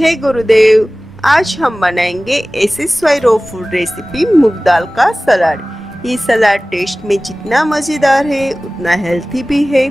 जय गुरुदेव। आज हम बनाएँगे ऐसे वाई रो फ़ूड रेसिपी मूंग दाल का सलाद ये सलाद टेस्ट में जितना मज़ेदार है, उतना हेल्थी भी है।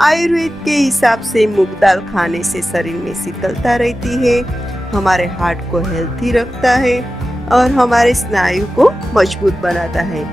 आयुर्वेद के हिसाब से मूंग दाल खाने से शरीर में शीतलता रहती है, हमारे हार्ट को हेल्थी रखता है और हमारे स्नायु को मज़बूत बनाता है।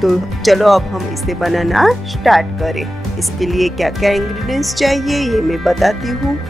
तो चलो अब हम इसे बनाना स्टार्ट करें। इसके लिए क्या क्या इंग्रेडिएंट्स चाहिए, ये मैं बताती हूँ।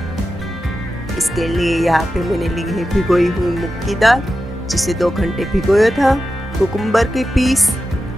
इसके लिए यहाँ पे मैंने ली है भिगोई हुई मूंग की दाल, जिसे दो घंटे भिगोया था। कुकुम्बर के पीस,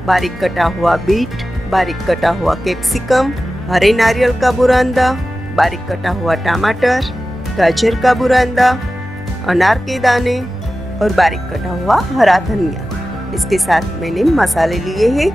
बारीक कटा हुआ बीट, बारीक कटा हुआ कैप्सिकम, हरे नारियल का बुरांदा, बारीक कटा हुआ टमाटर, गाजर का बुरांदा, अनार के दाने और बारीक कटा हुआ हरा धनिया। इसके साथ मैंने मसाले लिए हैं।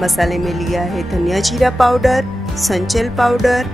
मसाले में लिया है धनिया जीरा पाउडर, संचल पाउडर,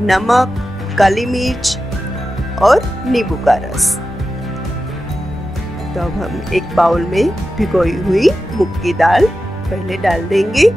नमक, काली मिर्च और नींबू का रस। तो अब हम एक बाउल में भिगोई हुई मूंग की दाल पहले डाल देंगे।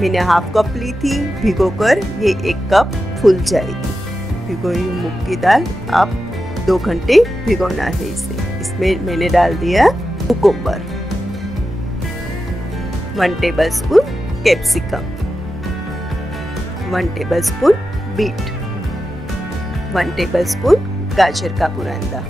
मैंने हाफ़ कप ली थी, भिगोकर ये एक कप फूल जाएगी। भिगोई हुई मूंग की दाल आप दो घंटे भिगोना है इसे। इसमें मैंने डाल दिया cucumber one tablespoon capsicum one tablespoon beet one tablespoon गाजर का बुरांदा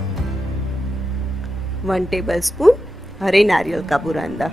वन टेबल स्पून हरे नारियल का बुरांदा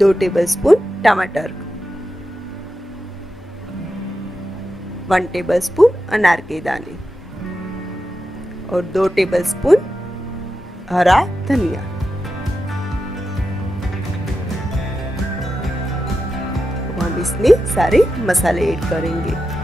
दो टेबल स्पून टमाटर वन टेबल स्पून अनार के दाने और दो टेबल स्पून हरा धनिया हम इसमें सारे मसाले ऐड करेंगे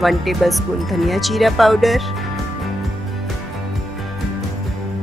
वन टेबल स्पून धनिया जीरा पाउडर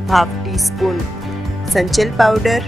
हाफ़ टी स्पून संचल पाउडर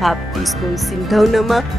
हाफ़ टी स्पून सिंधव नमक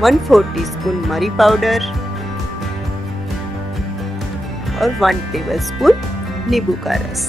वन फोर टी स्पून मरी पाउडर और वन टेबल स्पून नींबू का रस।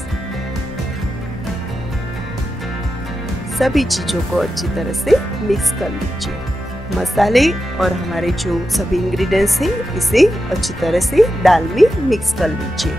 सभी चीज़ों को अच्छी तरह से मिक्स कर लीजिए। मसाले और हमारे जो सभी इंग्रेडिएंट्स हैं, इसे अच्छी तरह से दाल में मिक्स कर लीजिए।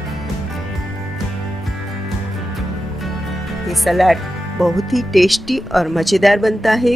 ये सलाद बहुत ही टेस्टी और मज़ेदार बनता है।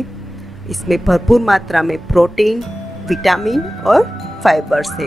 इसमें भरपूर मात्रा में प्रोटीन विटामिन और फाइबर्स है।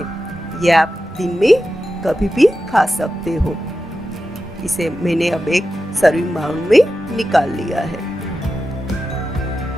ये आप दिन में कभी भी खा सकते हो। इसे मैंने अब एक सर्विंग बाउल में निकाल लिया है।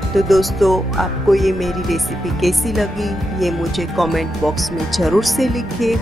तो दोस्तों, आपको ये मेरी रेसिपी कैसी लगी, ये मुझे कमेंट बॉक्स में ज़रूर से लिखिए।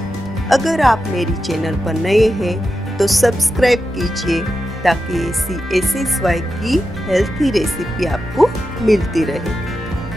अगर आप मेरी चैनल पर नए हैं तो सब्सक्राइब कीजिए, ताकि ऐसी ऐसे स्वाई की हेल्थी रेसिपी आपको मिलती रहे।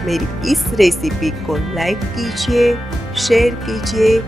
मेरी इस रेसिपी को लाइक कीजिए शेयर कीजिए।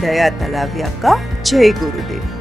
दया तलाविया का जय गुरुदेव।